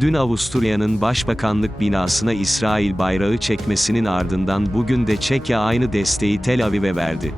Dün Avusturya'nın başbakanlık binasına İsrail bayrağı çekmesinin ardından bugün de Çekya aynı desteği Tel Aviv'e verdi.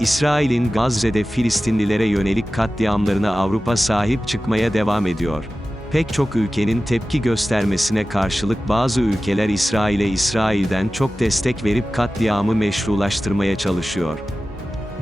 İsrail'in Gazze'de Filistinlilere yönelik katliamlarına Avrupa sahip çıkmaya devam ediyor. Pek çok ülkenin tepki göstermesine karşılık bazı ülkeler İsrail'e İsrail'den çok destek verip katliamı meşrulaştırmaya çalışıyor.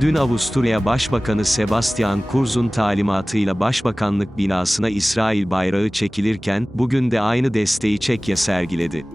Dün Avusturya Başbakanı Sebastian Kurz'un talimatıyla Başbakanlık binasına İsrail bayrağı çekilirken, bugün de aynı desteği Çekya sergiledi.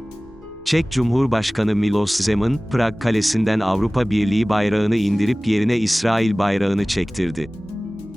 Çek Cumhurbaşkanı Miloš Zeman, Prag Kalesi'nden Avrupa Birliği bayrağını indirip yerine İsrail bayrağını çektirdi.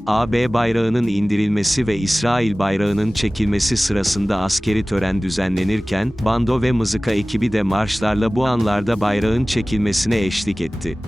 AB bayrağının indirilmesi ve İsrail bayrağının çekilmesi sırasında askeri tören düzenlenirken, bando ve mızıka ekibi de marşlarla bu anlarda bayrağın çekilmesine eşlik etti.